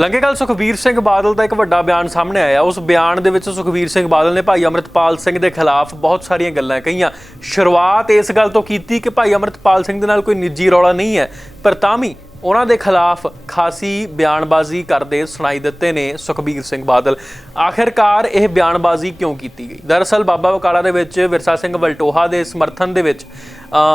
ਲੰਗੇਕਲ ਸੁਖਬੀਰ ਸਿੰਘ ਬਾਦਲ ਦਾ ਇੱਕ ਵੱਡਾ ਬਿਆਨ ਸਾਹਮਣੇ ਆਇਆ। ਉਸ ਬਿਆਨ ਦੇ ਵਿੱਚ ਸੁਖਬੀਰ ਸਿੰਘ ਬਾਦਲ ਨੇ ਭਾਈ ਅਮਰਿਤਪਾਲ ਸਿੰਘ ਦੇ ਖਿਲਾਫ ਬਹੁਤ ਸਾਰੀਆਂ ਗੱਲਾਂ ਕਹੀਆਂ। ਸ਼ੁਰੂਆਤ ਇਸ ਗੱਲ ਤੋਂ ਕੀਤੀ ਕਿ ਭਾਈ ਅਮਰਿਤਪਾਲ ਸਿੰਘ ਦੇ ਨਾਲ ਕੋਈ ਨਿੱਜੀ ਰੌਲਾ ਨਹੀਂ ਹੈ, ਪਰ ਤਾਂ ਵੀ ਉਹਨਾਂ ਦੇ ਖਿਲਾਫ ਖਾਸੀ ਬਿਆਨਬਾਜ਼ੀ ਕਰਦੇ ਸੁਣਾਈ ਦਿੱਤੇ ਨੇ ਸੁਖਬੀਰ ਸਿੰਘ ਬਾਦਲ। ਆਖਿਰਕਾਰ ਇਹ ਬਿਆਨਬਾਜ਼ੀ ਕਿਉਂ ਕੀਤੀ ਗਈ? ਦਰਅਸਲ ਬਾਬਾ ਬਕਾਲਾ ਦੇ ਵਿੱਚ ਵਿਰਸਾ ਸਿੰਘ ਵਲਟੋਹਾ ਦੇ ਸਮਰਥਨ ਦੇ ਵਿੱਚ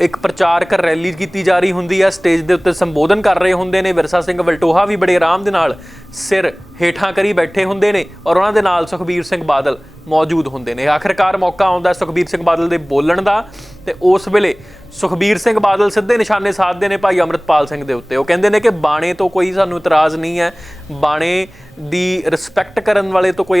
ਇੱਕ ਪ੍ਰਚਾਰਕ ਰੈਲੀ ਕੀਤੀ ਜਾ ਰਹੀ ਹੁੰਦੀ ਹੈ। ਸਟੇਜ ਦੇ ਉੱਤੇ ਸੰਬੋਧਨ ਕਰ ਰਹੇ ਹੁੰਦੇ ਨੇ। ਵਿਰਸਾ ਸਿੰਘ ਵਲਟੋਹਾ ਵੀ ਬੜੇ ਆਰਾਮ ਦੇ ਨਾਲ ਸਿਰ ਹੇਠਾਂ ਕਰੀ ਬੈਠੇ ਹੁੰਦੇ ਨੇ ਔਰ ਉਹਨਾਂ ਦੇ ਨਾਲ ਸੁਖਬੀਰ ਸਿੰਘ ਬਾਦਲ ਮੌਜੂਦ ਹੁੰਦੇ ਨੇ। ਆਖਿਰਕਾਰ ਮੌਕਾ ਆਉਂਦਾ ਸੁਖਬੀਰ ਸਿੰਘ ਬਾਦਲ ਦੇ ਬੋਲਣ ਦਾ ਤੇ ਉਸ ਵੇਲੇ ਸੁਖਬੀਰ ਸਿੰਘ ਬਾਦਲ ਸਿੱਧੇ ਨਿਸ਼ਾਨੇ ਸਾਧਦੇ ਨੇ ਭਾਈ ਅਮਰਿਤਪਾਲ ਸਿੰਘ ਦੇ ਉੱਤੇ। ਉਹ ਕਹਿੰਦੇ ਨੇ ਕਿ ਬਾਣੇ ਤੋਂ ਕੋਈ ਸਾਨੂੰ ਇਤਰਾਜ਼ ਨਹੀਂ ਹੈ। ਬਾਣੇ ਦੀ ਰਿਸਪੈਕਟ ਕਰਨ ਵਾਲੇ ਤੋਂ ਕੋਈ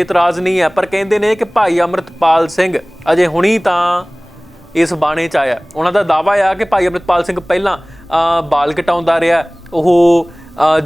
ਇਤਰਾਜ਼ ਨਹੀਂ ਹੈ। ਪਰ ਕਹਿੰਦੇ ਨੇ ਕਿ ਭਾਈ ਅਮਰਿਤਪਾਲ ਸਿੰਘ ਅਜੇ ਹੁਣੀ ਤਾਂ ਇਸ ਬਾਣੇ ਚ ਆਇਆ। ਉਹਨਾਂ ਦਾ ਦਾਵਾ ਆ ਕਿ ਭਾਈ ਅਮਰਿਤਪਾਲ ਸਿੰਘ ਪਹਿਲਾਂ ਬਾਲ ਕਟਾਉਂਦਾ ਰਿਹਾ, ਉਹ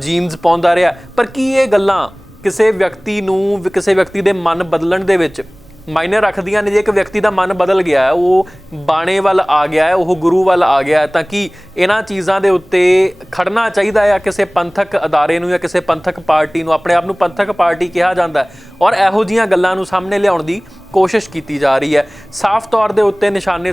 ਜੀਨਸ ਪਾਉਂਦਾ ਰਿਹਾ। ਪਰ ਕੀ ਇਹ ਗੱਲਾਂ ਕਿਸੇ ਵਿਅਕਤੀ ਨੂੰ ਕਿਸੇ ਵਿਅਕਤੀ ਦੇ ਮਨ ਬਦਲਣ ਦੇ ਵਿੱਚ ਮਾਇਨੇ ਰੱਖਦੀਆਂ ਨੇ, ਜੇ ਇੱਕ ਵਿਅਕਤੀ ਦਾ ਮਨ ਬਦਲ ਗਿਆ ਹੈ ਉਹ ਬਾਣੇ ਵੱਲ ਆ ਗਿਆ ਹੈ, ਉਹ ਗੁਰੂ ਵੱਲ ਆ ਗਿਆ ਹੈ, ਤਾਂ ਕਿ ਇਹਨਾਂ ਚੀਜ਼ਾਂ ਦੇ ਉੱਤੇ ਖੜਨਾ ਚਾਹੀਦਾ ਹੈ ਕਿਸੇ ਪੰਥਕ ਅਦਾਰੇ ਨੂੰ ਜਾਂ ਕਿਸੇ ਪੰਥਕ ਪਾਰਟੀ ਨੂੰ? ਆਪਣੇ ਆਪ ਨੂੰ ਪੰਥਕ ਪਾਰਟੀ ਕਿਹਾ ਜਾਂਦਾ ਹੈ ਔਰ ਇਹੋ ਜੀਆਂ ਗੱਲਾਂ ਨੂੰ ਸਾਹਮਣੇ ਲਿਆਉਣ ਦੀ ਕੋਸ਼ਿਸ਼ ਕੀਤੀ ਜਾ ਰਹੀ ਹੈ। ਸਾਫ਼ ਤੌਰ ਦੇ ਉੱਤੇ ਨਿਸ਼ਾਨੇ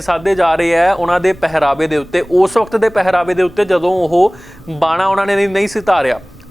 ਸਾਧੇ ਜਾ ਰਹੇ ਹੈ, ਉਹਨਾਂ ਦੇ ਪਹਿਰਾਵੇ ਦੇ ਉੱਤੇ। ਉਸ ਵਕਤ ਦੇ ਪਹਿਰਾਵੇ ਦੇ ਉੱਤੇ ਜਦੋਂ ਉਹ ਬਾਣਾ ਉਹਨਾਂ ਨੇ ਨਹੀਂ- ਨਹੀਂ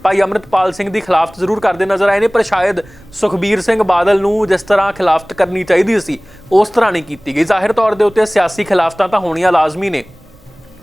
ਭਾਈ ਅਮਰਿਤਪਾਲ ਸਿੰਘ ਦੀ ਖਿਲਾਫਤ ਜ਼ਰੂਰ ਕਰਦੇ ਨਜ਼ਰ ਆਏ ਨੇ, ਪਰ ਸ਼ਾਇਦ ਸੁਖਬੀਰ ਸਿੰਘ ਬਾਦਲ ਨੂੰ ਜਿਸ ਤਰ੍ਹਾਂ ਖਿਲਾਫਤ ਕਰਨੀ ਚਾਹੀਦੀ ਸੀ, ਉਸ ਤਰ੍ਹਾਂ ਨਹੀਂ ਕੀਤੀ ਗਈ। ਜ਼ਾਹਿਰ ਤੌਰ ਦੇ ਉੱਤੇ ਸਿਆਸੀ ਖਿਲਾਫਤਾਂ ਤਾਂ ਹੋਣੀਆਂ ਲਾਜ਼ਮੀ ਨੇ,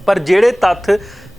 ਪਰ ਜਿਹੜੇ ਤੱਥ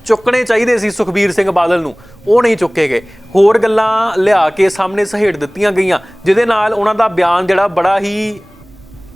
ਚੁੱਕਣੇ ਚਾਹੀਦੇ ਸੀ ਸੁਖਬੀਰ ਸਿੰਘ ਬਾਦਲ ਨੂੰ, ਉਹ ਨਹੀਂ ਚੁੱਕੇ ਗਏ। ਹੋਰ ਗੱਲਾਂ ਲਿਆ ਕੇ ਸਾਹਮਣੇ ਸਹੇੜ ਦਿੱਤੀਆਂ ਗਈਆਂ, ਜਿਹਦੇ ਨਾਲ ਉਹਨਾਂ ਦਾ ਬਿਆਨ ਜਿਹੜਾ ਬੜਾ ਹੀ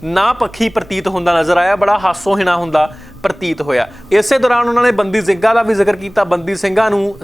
ਨਾ ਪੱਖੀ ਪ੍ਰਤੀਤ ਹੁੰਦਾ ਨਜ਼ਰ ਆਇਆ, ਬੜਾ ਹਾਸੋਹੀਣਾ ਹੁੰਦਾ ਪ੍ਰਤੀਤ ਹੋਇਆ। ਇਸੇ ਦੌਰਾਨ ਉਹਨਾਂ ਨੇ ਬੰਦੀ ਸਿੰਘਾਂ ਦਾ ਵੀ ਜ਼ਿਕਰ ਕੀਤਾ, ਬੰਦੀ ਸਿੰਘਾਂ ਨੂੰ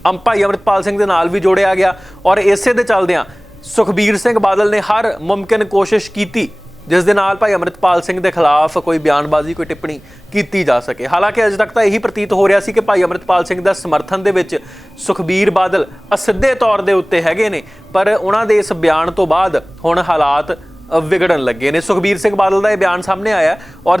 ਅਮ ਭਾਈ ਅਮਰਿਤਪਾਲ ਸਿੰਘ ਦੇ ਨਾਲ ਵੀ ਜੋੜਿਆ ਗਿਆ ਔਰ ਇਸੇ ਦੇ ਚੱਲਦਿਆਂ ਸੁਖਬੀਰ ਸਿੰਘ ਬਾਦਲ ਨੇ ਹਰ ਮੁਮਕਿਨ ਕੋਸ਼ਿਸ਼ ਕੀਤੀ, ਜਿਸ ਦੇ ਨਾਲ ਭਾਈ ਅਮਰਿਤਪਾਲ ਸਿੰਘ ਦੇ ਖਿਲਾਫ ਕੋਈ ਬਿਆਨਬਾਜ਼ੀ, ਕੋਈ ਟਿੱਪਣੀ ਕੀਤੀ ਜਾ ਸਕੇ। ਹਾਲਾਂਕਿ ਅਜੇ ਤੱਕ ਤਾਂ ਇਹੀ ਪ੍ਰਤੀਤ ਹੋ ਰਿਹਾ ਸੀ ਕਿ ਭਾਈ ਅਮਰਿਤਪਾਲ ਸਿੰਘ ਦਾ ਸਮਰਥਨ ਦੇ ਵਿੱਚ ਸੁਖਬੀਰ ਬਾਦਲ ਅਸਿੱਧੇ ਤੌਰ ਦੇ ਉੱਤੇ ਹੈਗੇ ਨੇ, ਪਰ ਉਹਨਾਂ ਦੇ ਇਸ ਬਿਆਨ ਤੋਂ ਬਾਅਦ ਹੁਣ ਹਾਲਾਤ ਵਿਗੜਨ ਲੱਗੇ ਨੇ। ਸੁਖਬੀਰ ਸਿੰਘ ਬਾਦਲ ਦਾ ਇਹ ਬਿਆਨ ਸਾਹਮਣੇ ਆਇਆ ਔਰ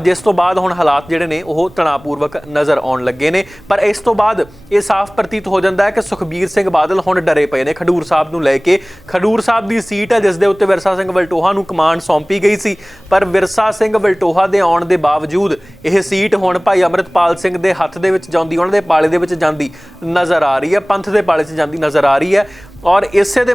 ਜਿਸ ਤੋਂ ਬਾਅਦ ਹੁਣ ਹਾਲਾਤ ਜਿਹੜੇ ਨੇ, ਉਹ ਤਣਾਅਪੂਰਵਕ ਨਜ਼ਰ ਆਉਣ ਲੱਗੇ ਨੇ। ਪਰ ਇਸ ਤੋਂ ਬਾਅਦ ਇਹ ਸਾਫ਼ ਪ੍ਰਤੀਤ ਹੋ ਜਾਂਦਾ ਹੈ ਕਿ ਸੁਖਬੀਰ ਸਿੰਘ ਬਾਦਲ ਹੁਣ ਡਰੇ ਪਏ ਨੇ ਖਡੂਰ ਸਾਹਿਬ ਨੂੰ ਲੈ ਕੇ। ਖਡੂਰ ਸਾਹਿਬ ਦੀ ਸੀਟ ਹੈ, ਜਿਸ ਦੇ ਉੱਤੇ ਵਿਰਸਾ ਸਿੰਘ ਵਲਟੋਹਾ ਨੂੰ ਕਮਾਂਡ ਸੌਂਪੀ ਗਈ ਸੀ। ਪਰ ਵਿਰਸਾ ਸਿੰਘ ਵਲਟੋਹਾ ਦੇ ਆਉਣ ਦੇ ਬਾਵਜੂਦ ਇਹ ਸੀਟ ਹੁਣ ਭਾਈ ਅਮਰਿਤਪਾਲ ਸਿੰਘ ਦੇ ਹੱਥ ਦੇ ਵਿੱਚ ਜਾਂਦੀ, ਉਹਨਾਂ ਦੇ ਪਾਲੇ ਦੇ ਵਿੱਚ ਜਾਂਦੀ ਨਜ਼ਰ ਆ ਰਹੀ ਹੈ, ਪੰਥ ਦੇ ਪਾਲੇ 'ਚ ਜਾਂਦੀ ਨਜ਼ਰ ਆ ਰਹੀ ਹੈ। ਔਰ ਇਸੇ ਦੇ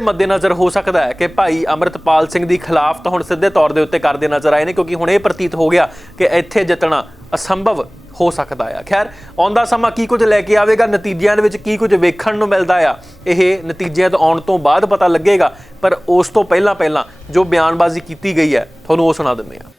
ਮੱਦੇਨਜ਼ਰ ਹੋ ਸਕਦਾ ਹੈ ਕਿ ਭਾਈ ਅਮਰਿਤਪਾਲ ਸਿੰਘ ਦੀ ਖਿਲਾਫ ਤਾਂ ਹੁਣ ਸਿੱਧੇ ਤੌਰ ਦੇ ਉੱਤੇ ਕਰਦੇ ਨਜ਼ਰ ਆਏ ਨੇ, ਕਿਉਂਕਿ ਹੁਣ ਇਹ ਪ੍ਰਤੀਤ ਹੋ ਗਿਆ ਕਿ ਇੱਥੇ ਜਿੱਤਣਾ ਅਸੰਭਵ ਹੋ ਸਕਦਾ ਆ। ਖੈਰ, ਆਉਂਦਾ ਸਮਾਂ ਕੀ ਕੁਝ ਲੈ ਕੇ ਆਵੇਗਾ? ਨਤੀਜਿਆਂ ਦੇ ਵਿੱਚ ਕੀ ਕੁਝ ਵੇਖਣ ਨੂੰ ਮਿਲਦਾ ਆ? ਇਹ ਨਤੀਜਿਆਂ ਤੋਂ ਆਉਣ ਤੋਂ ਬਾਅਦ ਪਤਾ ਲੱਗੇਗਾ, ਪਰ ਉਸ ਤੋਂ ਪਹਿਲਾਂ ਪਹਿਲਾਂ ਜੋ ਬਿਆਨਬਾਜ਼ੀ ਕੀਤੀ ਗਈ ਹੈ, ਤੁਹਾਨੂੰ ਉਹ ਸੁਣਾ ਦਿੰਦੇ ਆ।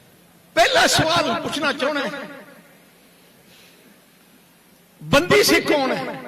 ਪਹਿਲਾ ਸਵਾਲ ਪੁੱਛਣਾ ਚਾਹੁੰਦਾ ਬੰਦੀ ਸਿੱਖ ਕੌਣ ਹੈ?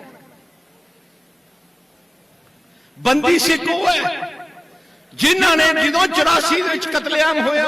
ਬੰਦੀ ਸਿੱਖ ਉਹ ਹੈ। ਜਿਨ੍ਹਾਂ ਨੇ ਜਦੋਂ 84 ਦੇ ਵਿੱਚ ਕਤਲੇਆਮ ਹੋਇਆ,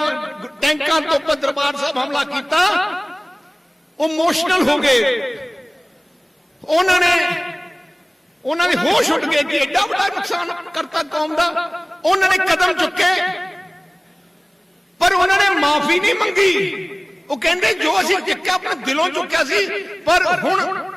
ਟੈਂਕਾਂ ਤੋਂ ਉੱਪਰ ਦਰਬਾਰ ਸਾਹਿਬ ਹਮਲਾ ਕੀਤਾ, ਉਹ ਇਮੋਸ਼ਨਲ ਹੋ ਗਏ। ਉਹਨਾਂ ਨੇ ਉਹਨਾਂ ਦੇ ਹੋਸ਼ ਉੱਡ ਗਏ ਕਿ ਐਡਾ ਵੱਡਾ ਨੁਕਸਾਨ ਕਰਤਾ ਕੌਮ ਦਾ। ਉਹਨਾਂ ਨੇ ਕਦਮ ਚੁੱਕੇ। ਪਰ ਉਹਨਾਂ ਨੇ ਮਾਫੀ ਨਹੀਂ ਮੰਗੀ। ਉਹ ਕਹਿੰਦੇ, ਜੋ ਅਸੀਂ ਚੁੱਕਿਆ, ਆਪਣੇ ਦਿਲੋਂ ਚੁੱਕਿਆ ਸੀ, ਪਰ ਹੁਣ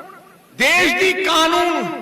ਦੇਸ਼ ਦੀ ਕਾਨੂੰਨ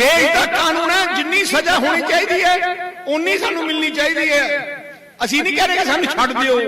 ਦੇਸ਼ ਦਾ ਕਾਨੂੰਨ ਹੈ, ਜਿੰਨੀ ਸਜ਼ਾ ਹੋਣੀ ਚਾਹੀਦੀ ਹੈ ਉਨੀ ਸਾਨੂੰ ਮਿਲਣੀ ਚਾਹੀਦੀ ਹੈ। ਅਸੀਂ ਨਹੀਂ ਕਹਿ ਰਹੇ ਕਿ ਸਾਨੂੰ ਛੱਡ ਦਿਓ।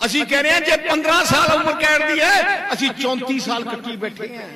ਅਸੀਂ ਕਹਿ ਰਹੇ ਹਾਂ, ਜੇ 15 ਸਾਲ ਉਮਰ ਕੈਦ ਦੀ ਹੈ, ਅਸੀਂ 34 ਸਾਲ ਕੱਟੀ ਬੈਠੇ ਹਾਂ।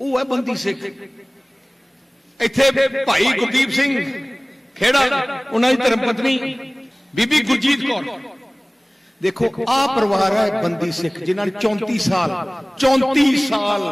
ਉਹ ਹੈ ਬੰਦੀ ਸਿੱਖ। ਇੱਥੇ ਭਾਈ ਗੁਰਦੀਪ ਸਿੰਘ ਖੇੜਾ, ਉਹਨਾਂ ਦੀ ਧਰਮ ਪਤਨੀ, ਬੀਬੀ ਗੁਰਜੀਤ ਕੌਰ। ਦੇਖੋ ਆ ਪਰਿਵਾਰ ਹੈ ਬੰਦੀ ਸਿੱਖ, ਜਿਨ੍ਹਾਂ ਨੇ 34 ਸਾਲ 34 ਸਾਲ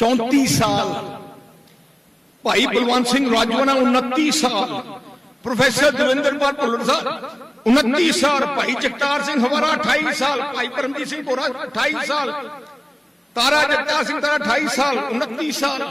34 ਸਾਲ ਭਾਈ ਬਲਵੰਤ ਸਿੰਘ ਰਾਜਵਾਨਾ 29 ਸਾਲ ਪ੍ਰੋਫੈਸਰ ਦਵਿੰਦਰਪਾਲ ਭੁੱਲਰ ਸਾਹਿਬ 29 ਸਾਲ ਭਾਈ ਜਗਤਾਰ ਸਿੰਘ ਹਵਾਰਾ 28 ਸਾਲ ਭਾਈ ਪਰਮਜੀਤ ਸਿੰਘ ਬੋਰਾ 28 ਸਾਲ ਤਾਰਾ ਜਗਤਾਰ ਸਿੰਘ ਤਾਰਾ 28 ਸਾਲ 29 ਸਾਲ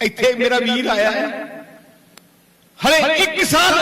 ਇੱਥੇ ਮੇਰਾ ਵੀਰ ਆਇਆ ਹੈ ਹਲੇ ਇੱਕ ਸਾਲ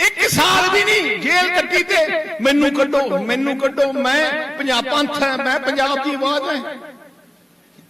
ਇੱਕ ਸਾਲ ਵੀ ਨਹੀਂ ਜੇਲ੍ਹ ਕੱਟੀ ਤੇ ਮੈਨੂੰ ਕੱਢੋ ਮੈਨੂੰ ਕੱਢੋ ਮੈਂ ਪੰਜਾਬ ਪੰਥ ਹੈ ਮੈਂ ਪੰਜਾਬ ਦੀ ਆਵਾਜ਼ ਹੈ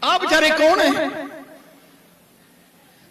ਆ ਵਿਚਾਰੇ ਕੌਣ ਹੈ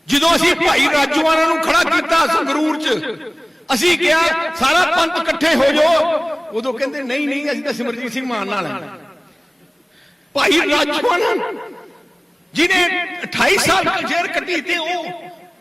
ਜਦੋਂ ਅਸੀਂ ਭਾਈ ਰਾਜੂਆਣਾ ਨੂੰ ਖੜਾ ਕੀਤਾ ਸੰਗਰੂਰ 'ਚ, ਅਸੀਂ ਕਿਹਾ, ਸਾਰਾ ਪੰਥ ਇਕੱਠੇ ਹੋ ਜਾਓ। ਉਦੋਂ ਕਹਿੰਦੇ, ਨਹੀਂ ਨਹੀਂ, ਅਸੀਂ ਤਾਂ ਸਿਮਰਜੀਤ ਸਿੰਘ ਮਾਨ ਨਾਲ ਹੈ। ਭਾਈ ਰਾਜੂਆਣਾ ਜਿਹਨੇ 28 ਸਾਲ ਜੇਲ੍ਹ ਕੱਟੀ ਤੇ ਉਹ,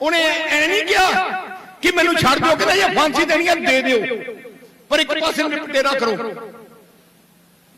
ਉਹਨੇ ਐ ਨਹੀਂ ਕਿਹਾ ਕਿ ਮੈਨੂੰ ਛੱਡ ਦਿਓ ਕਹਿੰਦਾ, ਜੇ ਫਾਂਸੀ ਦੇਣੀ ਹੈ ਦੇ ਦਿਓ। ਪਰ ਇੱਕ ਪਾਸੇ ਨੂੰ ਨਿਪਟੇਰਾ ਕਰੋ।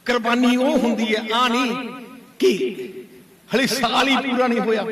ਕੁਰਬਾਨੀ ਉਹ ਹੁੰਦੀ ਹੈ ਆ ਨਹੀਂ ਕਿ ਹਲੇ ਸਾਲ ਹੀ ਪੂਰਾ ਨਹੀਂ ਹੋਇਆ।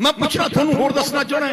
ਮੈਂ ਪੁੱਛਣਾ ਤੁਹਾਨੂੰ ਹੋਰ ਦੱਸਣਾ ਚਾਹਣਾ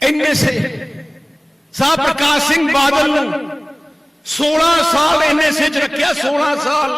ਇੰਨੇ ਸੇ ਸਾਹ ਪ੍ਰਕਾਸ਼ ਸਿੰਘ ਬਾਦਲ ਨੂੰ 16 ਸਾਲ ਐਨਐਸਏ ਚ ਰੱਖਿਆ 16 ਸਾਲ।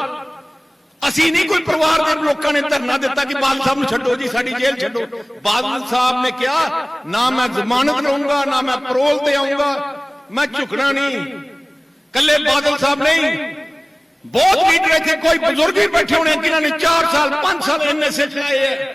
ਅਸੀਂ ਨਹੀਂ ਕੋਈ ਪਰਿਵਾਰ ਦੇ ਲੋਕਾਂ ਨੇ ਧਰਨਾ ਦਿੱਤਾ ਕਿ ਬਾਦਲ ਸਾਹਿਬ ਨੂੰ ਛੱਡੋ ਜੀ, ਸਾਡੀ ਜੇਲ੍ਹ ਛੱਡੋ। ਬਾਦਲ ਸਾਹਿਬ ਨੇ ਕਿਹਾ, ਨਾ ਮੈਂ ਜ਼ਮਾਨਤ ਲਵਾਂਗਾ ਨਾ ਮੈਂ ਪਰੋਲ ਤੇ ਆਉਂਗਾ ਮੈਂ ਝੁਕਣਾ ਨਹੀਂ। ਕੱਲੇ ਬਾਦਲ ਸਾਹਿਬ ਨਹੀਂ ਬਹੁਤ ਲੀਡਰ ਇੱਥੇ ਕੋਈ ਬਜ਼ੁਰਗ ਵੀ ਬੈਠੇ ਹੋਣੇ ਜਿਨ੍ਹਾਂ ਨੇ 4 ਸਾਲ 5 ਸਾਲ ਐਨਐਸਏ ਚ ਆਏ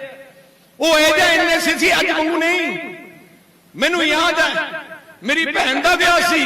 ਉਹ ਇਹ ਜਿਹਾ ਐਨਐਸਏ ਸੀ ਅੱਜ ਵਾਂਗੂ ਨਹੀਂ। ਮੈਨੂੰ ਯਾਦ ਹੈ ਮੇਰੀ ਭੈਣ ਦਾ ਵਿਆਹ ਸੀ।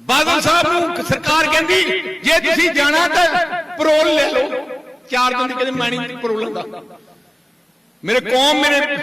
ਬਾਦਲ ਸਾਹਿਬ ਨੂੰ ਸਰਕਾਰ ਕਹਿੰਦੀ, ਜੇ ਤੁਸੀਂ ਜਾਣਾ ਤਾਂ ਪਰੋਲ ਲੈ ਲਓ। ਚਾਰ ਦਿਨ ਦੀ ਕਦੇ ਮੈਂ ਨਹੀਂ ਪਰੋਲ ਲੈਂਦਾ। ਮੇਰੇ ਕੌਮ ਮੇਰੇ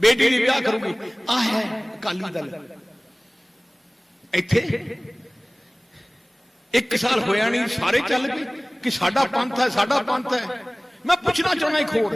ਬੇਟੀ ਦੀ ਵਿਆਹ ਕਰੂਗੀ। ਆ ਹੈ ਅਕਾਲੀ ਦਲ। ਇੱਥੇ ਇੱਕ ਸਾਲ ਹੋਇਆ ਨਹੀਂ, ਸਾਰੇ ਚੱਲ ਗਏ ਕਿ ਸਾਡਾ ਪੰਥ ਹੈ, ਸਾਡਾ ਪੰਥ ਹੈ। ਮੈਂ ਪੁੱਛਣਾ ਚਾਹੁੰਦਾ ਇੱਕ ਹੋਰ।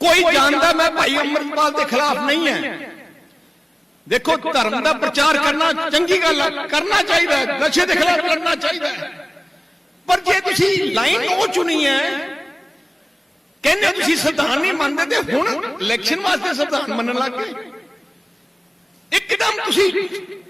ਕੋਈ ਜਾਣਦਾ ਮੈਂ ਭਾਈ ਅਮਰਪਾਲ ਦੇ ਖਿਲਾਫ ਨਹੀਂ ਹੈ। ਦੇਖੋ, ਧਰਮ ਦਾ ਪ੍ਰਚਾਰ ਕਰਨਾ ਚੰਗੀ ਗੱਲ ਹੈ ਕਰਨਾ ਚਾਹੀਦਾ ਹੈ, ਨਸ਼ੇ ਦੇ ਖਿਲਾਫ ਲੜਨਾ ਚਾਹੀਦਾ ਹੈ। ਪਰ ਜੇ ਤੁਸੀਂ ਲਾਈਨ ਉਹ ਚੁਣੀ ਹੈ, ਕਹਿੰਦੇ ਤੁਸੀਂ ਸੰਵਿਧਾਨ ਨਹੀਂ ਮੰਨਦੇ ਤੇ ਹੁਣ ਇਲੈਕਸ਼ਨ ਵਾਸਤੇ ਸੰਵਿਧਾਨ ਮੰਨਣ ਲੱਗ ਗਏ। ਇੱਕਦਮ ਤੁਸੀਂ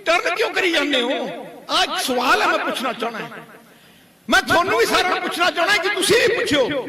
ਟਰਨ ਕਿਉਂ ਕਰੀ ਜਾਂਦੇ ਹੋ? ਆਹ ਸਵਾਲ ਹੈ, ਮੈਂ ਪੁੱਛਣਾ ਚਾਹਣਾ ਮੈਂ ਤੁਹਾਨੂੰ ਵੀ ਸਾਰਿਆਂ ਨੂੰ ਪੁੱਛਣਾ ਚਾਹਣਾ ਕਿ ਤੁਸੀਂ ਵੀ ਪੁੱਛਿਓ।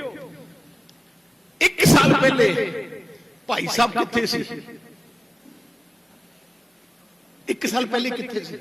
ਇੱਕ ਸਾਲ ਪਹਿਲੇ ਭਾਈ ਸਾਹਿਬ ਕਿੱਥੇ ਸੀ? ਇੱਕ ਸਾਲ ਪਹਿਲੇ ਕਿੱਥੇ ਸੀ?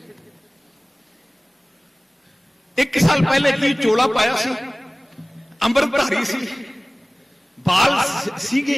ਇੱਕ ਸਾਲ ਪਹਿਲੇ ਕੀ ਚੋਲਾ ਪਾਇਆ ਸੀ? ਅੰਮ੍ਰਿਤਧਾਰੀ ਸੀ? ਬਾਲ ਸੀਗੇ?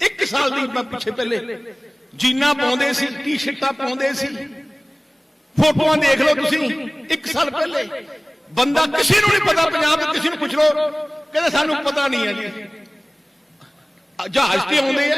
ਇੱਕ ਸਾਲ ਦੀ ਮੈਂ ਪਿੱਛੇ ਪਹਿਲੇ। ਜੀਨਾ ਪਾਉਂਦੇ ਸੀ, ਟੀ-ਸ਼ਰਟਾਂ ਪਾਉਂਦੇ ਸੀ। ਫੋਟੋਆਂ ਦੇਖ ਲਓ ਤੁਸੀਂ। ਇੱਕ ਸਾਲ ਪਹਿਲੇ ਬੰਦਾ ਕਿਸੇ ਨੂੰ ਨਹੀਂ ਪਤਾ ਪੰਜਾਬ ਦੇ ਕਿਸੇ ਨੂੰ ਪੁੱਛ ਲਓ। ਕਹਿੰਦੇ ਸਾਨੂੰ ਪਤਾ ਨਹੀਂ ਹੈ ਜੀ। ਜਹਾਜ਼ ਤੇ ਆਉਂਦੇ ਆ।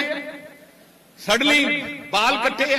ਸਡਲੀ ਬਾਲ ਕੱਟੇ ਆ।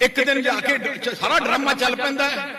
ਇੱਕ ਦਿਨ ਜਾ ਕੇ ਸਾਰਾ ਡਰਾਮਾ ਚੱਲ ਪੈਂਦਾ ਹੈ।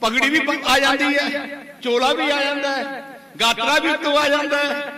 ਪਗੜੀ ਵੀ ਆ ਜਾਂਦੀ ਹੈ। ਚੋਲਾ ਵੀ ਆ ਜਾਂਦਾ ਹੈ। ਗਾਤਰਾ ਵੀ ਤੋਂ ਆ ਜਾਂਦਾ ਹੈ।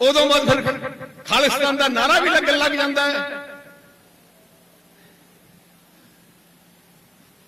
ਉਦੋਂ ਬਾਅਦ ਫਿਰ ਖਾਲਿਸਤਾਨ ਦਾ ਨਾਰਾ ਵੀ ਲੱਗਣ ਲੱਗ ਜਾਂਦਾ ਹੈ।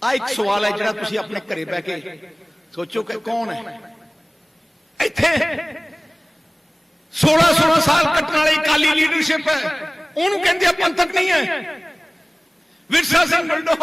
ਆ ਇੱਕ ਸਵਾਲ ਹੈ ਜਿਹੜਾ ਤੁਸੀਂ ਆਪਣੇ ਘਰੇ ਬਹਿ ਕੇ ਸੋਚੋ ਕਿ ਕੌਣ ਹੈ? ਇੱਥੇ 16 16 ਸਾਲ ਕੱਟਣ ਵਾਲੀ ਕਾਲੀ ਲੀਡਰਸ਼ਿਪ ਹੈ। ਉਹਨੂੰ ਕਹਿੰਦੇ ਆ ਪੰਥਕ ਨਹੀਂ ਹੈ। ਵਿਰਸਾ ਸਿੰਘ ਬਲਡੋ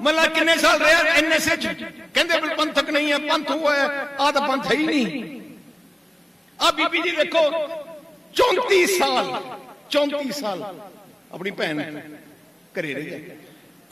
ਮੱਲਾ ਕਿੰਨੇ ਸਾਲ ਰਿਹਾ ਐਨਐਸਏ ਚ ਕਹਿੰਦੇ ਵੀ ਪੰਥਕ ਨਹੀਂ ਹੈ, ਪੰਥ ਹੋਇਆ ਹੈ ਆ ਤਾਂ ਪੰਥ ਹੈ ਹੀ ਨਹੀਂ। ਆ ਬੀਬੀ ਜੀ ਦੇਖੋ 34 ਸਾਲ 34 ਸਾਲ ਆਪਣੀ ਭੈਣ ਘਰੇ ਰਹੀ ਹੈ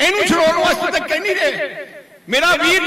ਇਹਨੂੰ ਛਡਾਉਣ ਵਾਸਤੇ ਤਾਂ ਕਹਿ ਨਹੀਂ ਰਹੇ ਮੇਰਾ ਵੀਰ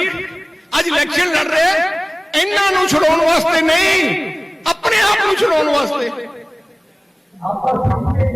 ਅੱਜ ਇਲੈਕਸ਼ਨ ਲੜ ਰਿਹਾ ਹੈ, ਇਹਨਾਂ ਨੂੰ ਛਡਾਉਣ ਵਾਸਤੇ ਨਹੀਂ ਆਪਣੇ ਆਪ ਨੂੰ ਛਡਾਉਣ ਵਾਸਤੇ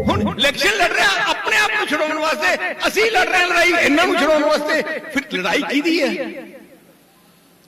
ਹੁਣ ਇਲੈਕਸ਼ਨ ਲੜ ਰਿਹਾ ਆਪਣੇ ਆਪ ਨੂੰ ਛਡਾਉਣ ਵਾਸਤੇ ਅਸੀਂ ਲੜ ਰਹੇ ਲੜਾਈ ਇਹਨਾਂ ਨੂੰ ਛਡਾਉਣ ਵਾਸਤੇ ਫਿਰ ਲੜਾਈ ਕਿਹਦੀ ਹੈ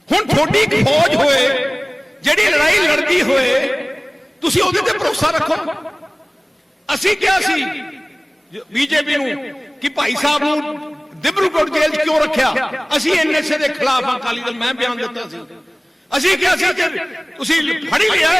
ਹੁਣ ਤੁਹਾਡੀ ਇੱਕ ਫੌਜ ਹੋਏ ਜਿਹੜੀ ਲੜਾਈ ਲੜਦੀ ਹੋਏ ਤੁਸੀਂ ਉਹਦੇ ਤੇ ਭਰੋਸਾ ਰੱਖੋ ਅਸੀਂ ਕਿਹਾ ਸੀ ਬੀਜੇਪੀ ਨੂੰ ਕਿ ਭਾਈ ਸਾਹਿਬ ਨੂੰ ਦਿਬਰੂਗੜ੍ਹ ਜੇਲ੍ਹ 'ਚ ਕਿਉਂ ਰੱਖਿਆ? ਅਸੀਂ ਐਨਐਸਏ ਦੇ ਖਿਲਾਫ ਅਕਾਲੀ ਦਲ ਮੈਂ ਬਿਆਨ ਦਿੱਤਾ ਸੀ। ਅਸੀਂ ਕਿਹਾ ਸੀ ਕਿ ਤੁਸੀਂ ਫੜੀ ਲਿਆ,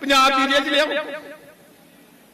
ਪੰਜਾਬ ਦੀ ਜੇਲ੍ਹ 'ਚ ਲਿਆਓ।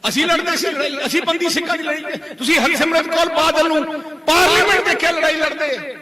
ਅਸੀਂ ਲੜਦੇ ਸੀ ਲੜਾਈ ਅਸੀਂ ਬੰਦੀ ਸਿੰਘਾਂ ਦੀ ਲੜਾਈ ਤੁਸੀਂ ਹਰਸਿਮਰਤ ਕੌਰ ਬਾਦਲ ਨੂੰ ਪਾਰਲੀਮੈਂਟ ਦੇ ਕੇ ਲੜਾਈ ਲੜਦੇ।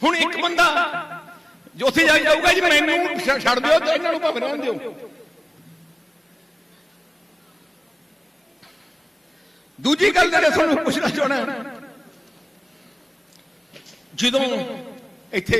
ਹੁਣ ਇੱਕ ਬੰਦਾ ਜੋ ਉੱਥੇ ਜਾ ਜਾਊਗਾ ਜੀ, ਮੈਨੂੰ ਛੱਡ ਦਿਓ ਤੇ ਇਹਨਾਂ ਨੂੰ ਭਾਵੇਂ ਰਹਿਣ ਦਿਓ। ਦੂਜੀ ਗੱਲ ਜਿਹੜੇ ਤੁਹਾਨੂੰ ਪੁੱਛਣਾ ਚਾਹਣਾ ਜਦੋਂ ਇੱਥੇ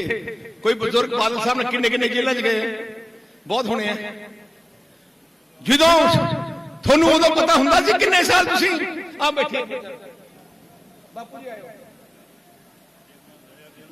ਕੋਈ ਬਜ਼ੁਰਗ ਬਾਦਲ ਸਾਹਿਬ ਨੇ ਕਿੰਨੇ ਕਿੰਨੇ ਜੇਲ੍ਹਾਂ 'ਚ ਗਏ? ਬਹੁਤ ਹੋਣੇ ਆ। ਜਦੋਂ ਤੁਹਾਨੂੰ ਉਦੋਂ ਪਤਾ ਹੁੰਦਾ ਸੀ ਕਿੰਨੇ ਸਾਲ ਤੁਸੀਂ ਆ ਬੈਠੇ ਬਾਪੂ ਜੀ ਆਇਓ।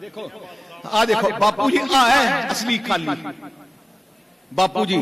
ਦੇਖੋ ਆ ਦੇਖੋ, ਬਾਪੂ ਜੀ ਆ ਹੈ ਅਸਲੀ ਖਾਲੀ। ਬਾਪੂ ਜੀ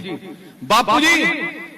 ਬਾਪੂ ਜੀ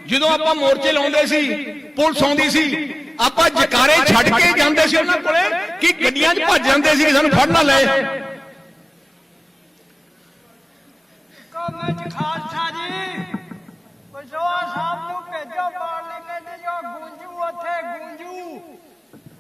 ਜਦੋਂ ਆਪਾਂ ਮੋਰਚੇ ਲਾਉਂਦੇ ਸੀ ਪੁਲਿਸ ਆਉਂਦੀ ਸੀ ਆਪਾਂ ਜਕਾਰੇ ਛੱਡ ਕੇ ਜਾਂਦੇ ਸੀ ਉਹਨਾਂ ਕੋਲੇ ਕਿ ਗੱਡੀਆਂ 'ਚ ਭੱਜ ਜਾਂਦੇ ਸੀ ਕਿ ਸਾਨੂੰ ਫੜ ਨਾ ਲਏ। ਕੌਮੇ ਚ ਖਾਲਸਾ ਜੀ ਪਸ਼ਵਾ ਸਾਹਿਬ ਨੂੰ ਭੇਜੋ ਪਾਰਲੀਮੈਂਟ ਜੋ ਗੂੰਜੂ ਉੱਥੇ ਗੂੰਜੂ।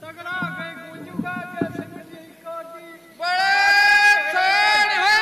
ਤਗੜਾ ਕੇ ਗੂੰਜੂਗਾ ਜੇ ਸਿੰਘ ਜੀ ਕੋ ਜੀ। ਬੜੇ ਸੈਨ ਹੈ।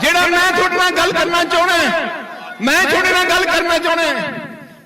ਜਿਹੜਾ ਮੈਂ ਤੁਹਾਡੇ ਨਾਲ ਗੱਲ ਕਰਨਾ ਚਾਹੁੰਦਾ ਮੈਂ ਤੁਹਾਡੇ ਨਾਲ ਗੱਲ ਕਰਨਾ ਚਾਹੁੰਦਾ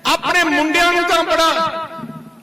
ਆਪਣੇ ਮੁੰਡਿਆਂ ਨੂੰ ਤਾਂ ਬੜਾ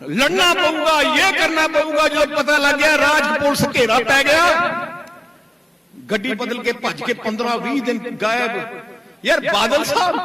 ਲੜਨਾ ਪਊਗਾ, ਇਹ ਕਰਨਾ ਪਊਗਾ, ਜਦੋਂ ਪਤਾ ਲੱਗ ਗਿਆ ਰਾਜ ਪੁਲਿਸ ਘੇਰਾ ਪੈ ਗਿਆ। ਗੱਡੀ ਬਦਲ ਕੇ ਭੱਜ ਕੇ 15 20 ਦਿਨ ਗਾਇਬ। ਯਾਰ ਬਾਦਲ ਸਾਹਿਬ,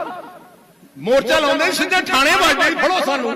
ਮੋਰਚਾ ਲਾਉਂਦੇ ਸਿੱਧੇ ਥਾਣੇ ਵੱਜਦੇ ਫੜੋ ਸਾਨੂੰ।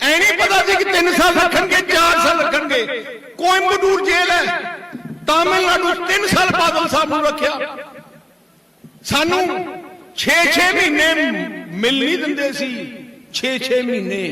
ਐ ਨਹੀਂ ਪਤਾ ਸੀ ਕਿ 3 ਸਾਲ ਰੱਖਣਗੇ 4 ਸਾਲ ਰੱਖਣਗੇ। ਕੋਇੰਬਟੂਰ ਜੇਲ੍ਹ ਹੈ। ਤਾਮਿਲਨਾਡੂ 3 ਸਾਲ ਬਾਦਲ ਸਾਹਿਬ ਨੂੰ ਰੱਖਿਆ। ਸਾਨੂੰ 6-6 ਮਹੀਨੇ ਮਿਲ ਨਹੀਂ ਦਿੰਦੇ ਸੀ 6-6 ਮਹੀਨੇ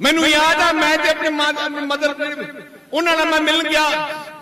ਮੈਨੂੰ ਯਾਦ ਆ ਮੈਂ ਤੇ ਆਪਣੇ ਮਾਤਾ ਮਦਰ ਉਹਨਾਂ ਨਾਲ ਮੈਂ ਮਿਲ ਗਿਆ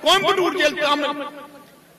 ਕੋਇੰਬਟੂਰ ਜੇਲ੍ਹ ਤਾਮਿਲ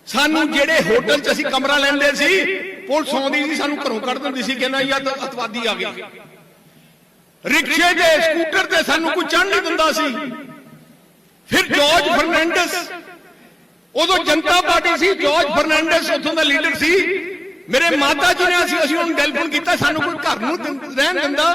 ਸਾਨੂੰ ਜਿਹੜੇ ਹੋਟਲ 'ਚ ਅਸੀਂ ਕਮਰਾ ਲੈਂਦੇ ਸੀ ਪੁਲਿਸ ਆਉਂਦੀ ਸੀ ਸਾਨੂੰ ਘਰੋਂ ਕੱਢ ਦਿੰਦੀ ਸੀ ਕਹਿੰਦਾ ਯਾ ਤਾਂ ਅਤਵਾਦੀ ਆ ਗਿਆ ਰਿਕਸ਼ੇ ਦੇ ਸਕੂਟਰ ਤੇ ਸਾਨੂੰ ਕੋਈ ਚੜ੍ਹ ਨਹੀਂ ਦਿੰਦਾ ਸੀ ਫਿਰ ਜਾਰਜ ਫਰਨੈਂਡਸ ਉਦੋਂ ਜਨਤਾ ਪਾਰਟੀ ਸੀ ਜਾਰਜ ਫਰਨੈਂਡਸ ਉੱਥੋਂ ਦਾ ਲੀਡਰ ਸੀ ਮੇਰੇ ਮਾਤਾ ਜੀ ਨੇ ਅਸੀਂ ਅਸੀਂ ਉਹਨੂੰ ਟੈਲੀਫੋਨ ਕੀਤਾ ਸਾਨੂੰ ਕੋਈ ਘਰ ਨੂੰ ਰਹਿਣ ਦਿੰਦਾ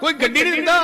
ਕੋਈ ਗੱਡੀ ਨਹੀਂ ਦਿੰਦਾ।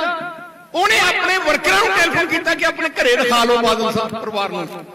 ਉਹਨੇ ਆਪਣੇ ਵਰਕਰਾਂ ਨੂੰ ਟੈਲੀਫੋਨ ਕੀਤਾ ਕਿ ਆਪਣੇ ਘਰੇ ਰਖਾ ਲਓ ਬਾਦਲ ਸਾਹਿਬ ਪਰਿਵਾਰ ਨੂੰ।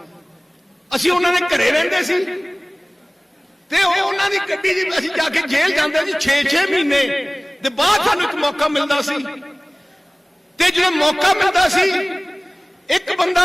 ਅਸੀਂ ਉਹਨਾਂ ਦੇ ਘਰੇ ਰਹਿੰਦੇ ਸੀ। ਤੇ ਉਹ ਉਹਨਾਂ ਦੀ ਗੱਡੀ 'ਚ ਅਸੀਂ ਜਾ ਕੇ ਜੇਲ੍ਹ ਜਾਂਦੇ ਸੀ 6-6 ਮਹੀਨੇ। ਤੇ ਬਾਅਦ ਸਾਨੂੰ ਇੱਕ ਮੌਕਾ ਮਿਲਦਾ ਸੀ। ਤੇ ਜਦੋਂ ਮੌਕਾ ਮਿਲਦਾ ਸੀ ਇੱਕ ਬੰਦਾ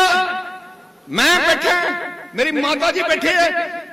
ਮੈਂ ਬੈਠਾ ਮੇਰੀ ਮਾਤਾ ਜੀ ਬੈਠੇ ਐ,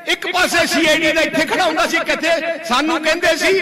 ਇੱਕ ਪਾਸੇ ਸੀਆਈਡੀ ਦਾ ਇੱਥੇ ਖੜਾ ਹੁੰਦਾ ਸੀ ਕਿੱਥੇ ਸਾਨੂੰ ਕਹਿੰਦੇ ਸੀ,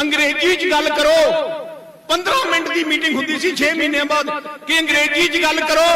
ਅੰਗਰੇਜ਼ੀ 'ਚ ਗੱਲ ਕਰੋ। 15 ਮਿੰਟ ਦੀ ਮੀਟਿੰਗ ਹੁੰਦੀ ਸੀ 6 ਮਹੀਨਿਆਂ ਬਾਅਦ, ਕਿ ਅੰਗਰੇਜ਼ੀ 'ਚ ਗੱਲ ਕਰੋ।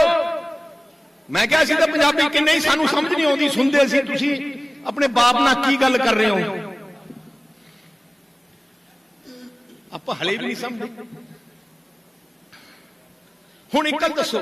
ਮੈਂ ਕਿਹਾ ਸੀ ਤਾਂ ਪੰਜਾਬੀ ਕਿੰਨੇ ਹੀ ਸਾਨੂੰ ਸਮਝ ਨਹੀਂ ਆਉਂਦੀ, ਸੁਣਦੇ ਸੀ ਤੁਸੀਂ ਆਪਣੇ ਬਾਪ ਨਾਲ ਕੀ ਗੱਲ ਕਰ ਰਹੇ ਹੋ? ਆਪਾਂ ਹਲੇ ਵੀ ਨਹੀਂ ਸਮਝਦੇ। ਹੁਣ ਇੱਕ ਗੱਲ ਦੱਸੋ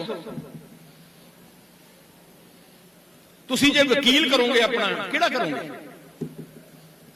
ਤੁਸੀਂ ਜੇ ਵਕੀਲ ਕਰੋਗੇ ਆਪਣਾ ਕਿਹੜਾ ਕਰੋਗੇ?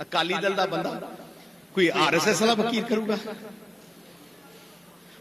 ਅਕਾਲੀ ਦਲ ਦਾ ਬੰਦਾ? ਕੋਈ ਆਰਐਸਐਸ ਵਾਲਾ ਵਕੀਲ ਕਰੂਗਾ?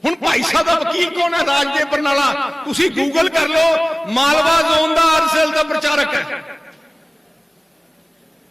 ਹੁਣ ਭਾਈ ਸਾਹਿਬ ਦਾ ਵਕੀਲ ਕੌਣ ਹੈ? ਰਾਜ ਦੇ ਬਰਨਾਲਾ ਤੁਸੀਂ ਗੂਗਲ ਕਰ ਲਓ ਮਾਲਵਾ ਜ਼ੋਨ ਦਾ ਆਰਐਸਐਸ ਦਾ ਪ੍ਰਚਾਰਕ ਹੈ।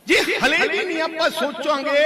ਜੀ ਹਲੇ ਵੀ ਨਹੀਂ ਆਪਾਂ ਸੋਚਾਂਗੇ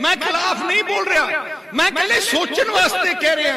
ਮੈਂ ਖਿਲਾਫ ਨਹੀਂ ਬੋਲ ਰਿਹਾ। ਮੈਂ ਕਹਿੰਦੇ ਸੋਚਣ ਵਾਸਤੇ ਕਹਿ ਰਿਹਾ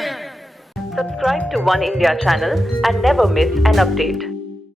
Subscribe to One India channel and never miss an update.